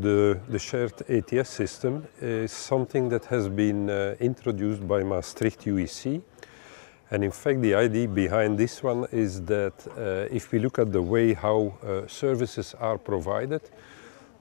The, the shared ATS system is something that has been uh, introduced by Maastricht UAC. And in fact, the idea behind this one is that uh, if we look at the way how uh, services are provided,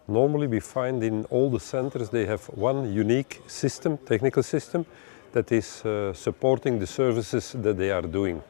normally we find in all the centers they have one unique system, technical system, that is uh, supporting the services that they are doing.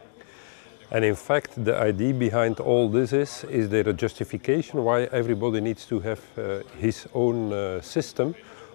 And in fact, the idea behind all this is, is there a justification why everybody needs to have uh, his own uh, system?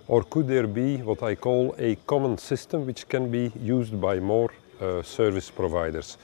Or could there be what I call a common system which can be used by more uh, service providers?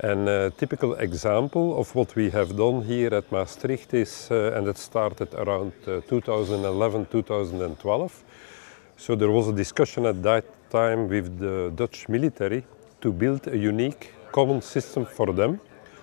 And a typical example of what we have done here at Maastricht is, uh, and it started around 2011-2012. Uh, so there was a discussion at that time with the Dutch military to build a unique common system for them,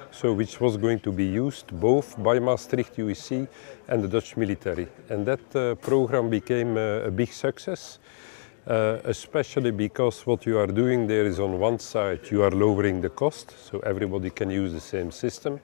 so which was going to be used both by Maastricht UAC and the Dutch military. And that uh, program became uh, a big success, uh, especially because what you are doing there is on one side you are lowering the cost, so everybody can use the same system.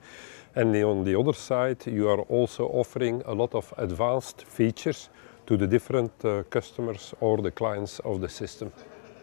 And on the other side you are also offering a lot of advanced features to the different uh, customers or the clients of the system.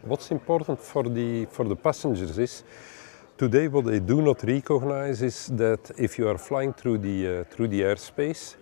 What's important for the, for the passengers is Today what they do not recognize is that if you are flying through the, uh, through the airspace,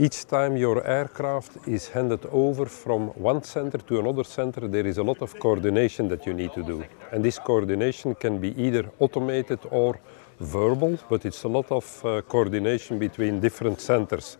each time your aircraft is handed over from one center to another center, there is a lot of coordination that you need to do. And this coordination can be either automated or verbal, but it's a lot of uh, coordination between different centers.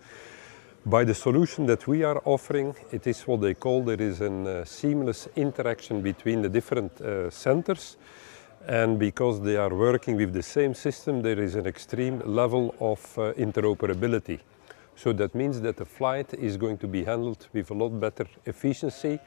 By the solution that we are offering, it is what they call there is a uh, seamless interaction between the different uh, centers and because they are working with the same system, there is an extreme level of uh, interoperability. So that means that the flight is going to be handled with a lot better efficiency.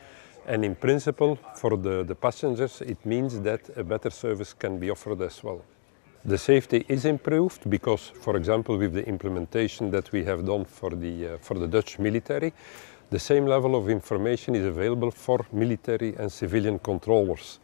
And in principle, for the, the passengers, it means that a better service can be offered as well. The safety is improved because, for example, with the implementation that we have done for the, uh, for the Dutch military, the same level of information is available for military and civilian controllers.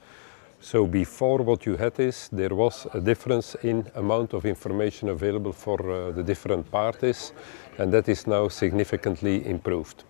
So before what you had is there was a difference in amount of information available for uh, the different parties and that is now significantly improved.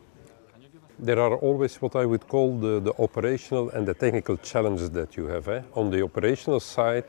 There are always what I would call the, the operational and the technical challenges that you have. Eh? On the operational side,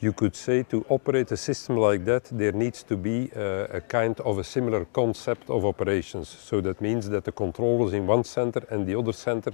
you could say to operate a system like that, there needs to be uh, a kind of a similar concept of operations. So that means that the controllers in one center and the other center,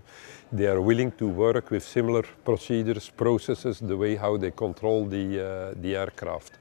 they are willing to work with similar procedures, processes, the way how they control the, uh, the aircraft.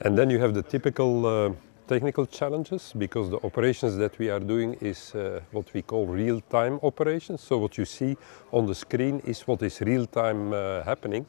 And then you have the typical uh, technical challenges because the operations that we are doing is uh, what we call real-time operations. So what you see on the screen is what is real-time uh, happening.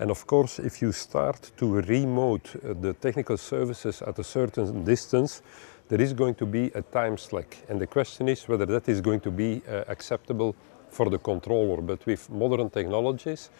And of course, if you start to remote uh, the technical services at a certain distance, there is going to be a time slack. And the question is whether that is going to be uh, acceptable for the controller. But with modern technologies,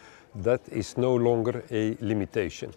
that is no longer a limitation.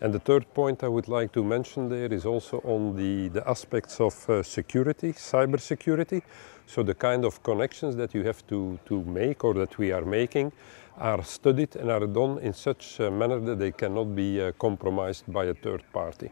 And the third point I would like to mention there is also on the, the aspects of uh, security, cyber security. So the kind of connections that you have to, to make or that we are making are studied and are done in such a manner that they cannot be uh, compromised by a third party.